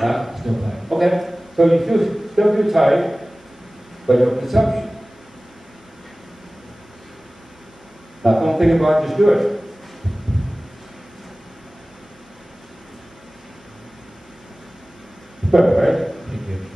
Huh? Still tight. Okay, so you feel, still feel tight, but your perception. Now don't think about it, just do it. Good, right? Thank you.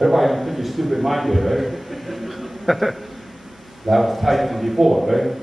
You put your stupid mind there, right? That was tight from before, right?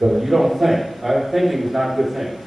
So you don't think, right? Thinking is not a good thing.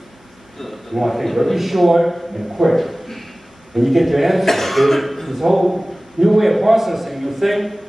You want to think very short and quick. And you get your answer. So This whole new way of processing, you think,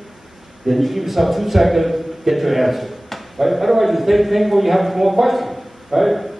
then you give yourself two seconds, get your answer. Right? Otherwise, you think, think, well, you have more questions, right?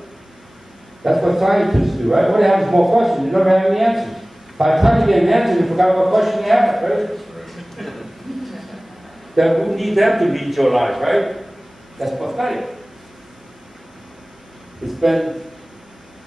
That's what scientists do, right? What happens more questions? You never have any answers. By the time you get an answer, you forgot what question you had, right? That we need them to lead your life, right? That's pathetic. They spend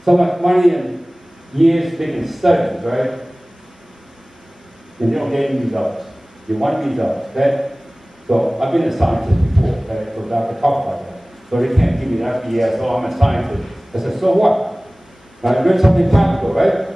so much money and years making studies, right? And they don't get any results. They want results, okay? So I've been a scientist before, okay? So I can talk about that. So they can't give me that BS, oh, I'm a scientist. I said, so what? I learned something practical, right?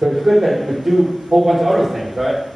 So it's good that you could do a whole bunch of other things, right?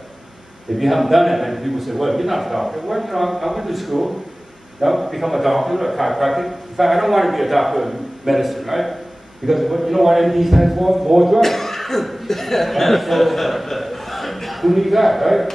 If you haven't done it, then people say, well, you're not a doctor. Well, you know, I went to school, you know, become a doctor or a chiropractic. In fact, I don't want to be a doctor medicine, right? Because what- you know what MD stands for? More drugs. Right? So, Who needs that, right?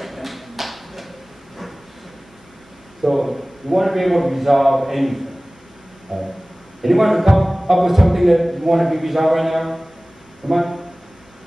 So you want to be able to resolve anything. Uh, Anyone come up with something that you want to be resolved right now? Come on.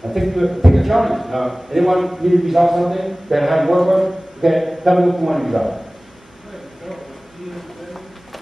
I think, you take a challenge. Uh, anyone need to resolve something that I haven't worked on? Okay, tell me what you want to resolve.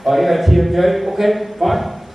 Oh, yeah, TMJ, okay, fine.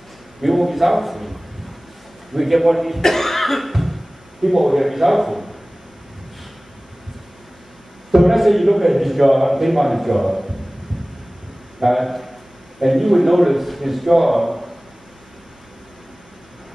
We will for you. We get one of these people will get for you. So let's say you look at his jaw, think about his jaw. Uh, and you would notice his jaw,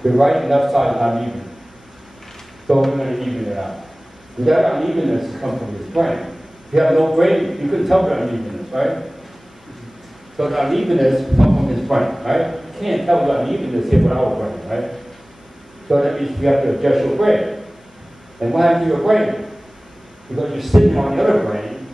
the right and left side is uneven. So we're going to even it out. And that unevenness comes from his brain. If you have no brain, you couldn't tell the unevenness, right? So the unevenness comes from his brain, right? You can't tell the unevenness here without a brain, right? So that means you have to adjust your brain. And what happens to your brain? Because you're sitting on the other brain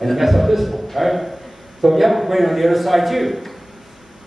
and it mess up this one, right? So you have a brain on the other side too.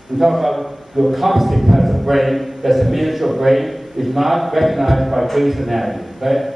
I'm talking about your coccyx has a brain that's a miniature brain. is not recognized by Gray's Anatomy, right?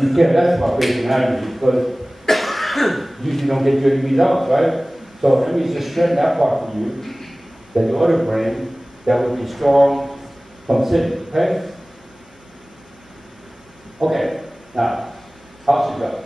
You can't that's about Gray's Anatomy because you usually don't get good results, right? So let me just straighten that part for you, your other brain that would be strong from sitting, okay? Okay, now, how's it go?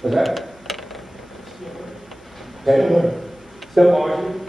What's that? Okay, still margin?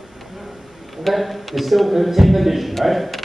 Okay, it's still the same condition, right?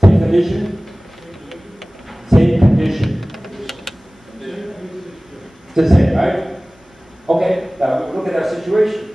Same condition? Same condition. The same, right? Okay, now look at our situation.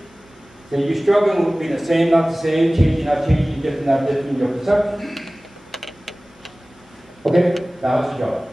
So you're struggling with being the same, not the same, changing, not changing, different, not different, your perception. Okay, now how's the job?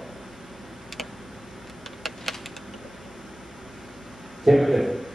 Same or different?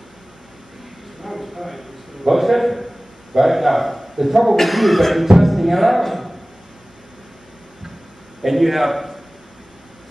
What's different? Right now, the trouble with you is that you're testing it out. And you have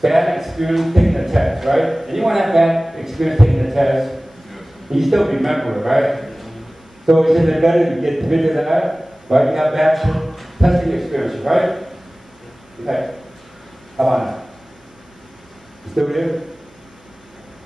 bad experience taking the test, right? Anyone have bad experience taking the test? You still remember it, right? So isn't it better to get rid of that? Right? You have bad testing experience, right? Okay. How about now? You still there?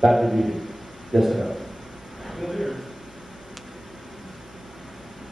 Not deleted. Yes or no? Still here.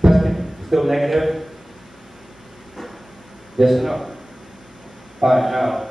Testing, still negative? Yes or no? All right, now,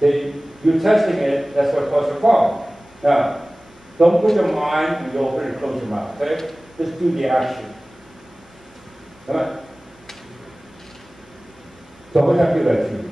you're testing it, that's what caused the problem. Now, don't put your mind when you open and close your mouth, okay? Just do the action. Come on. So what that feel like to you?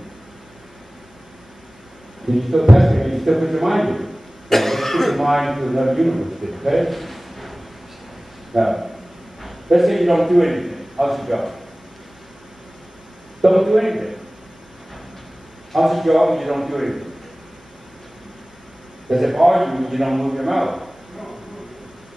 Did you still testing it, you still put your mind in it? Put your mind to another universe, okay? Now, let's say you don't do anything. How's your job? Don't do anything. How's your job you don't do anything? Does it bother you when you don't move your mouth? No.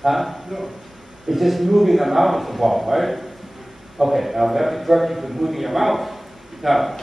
Huh? No. It's just moving the mouth is the problem, right? Okay, I'll have to correct you for moving your mouth. Now,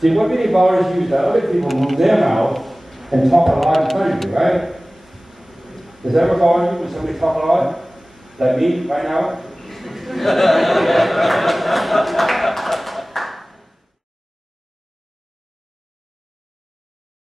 see, what many bars use, that other people move their mouth and talk a lot in front of you, right? Does that ever bother you when somebody talk a lot? Like me, right now?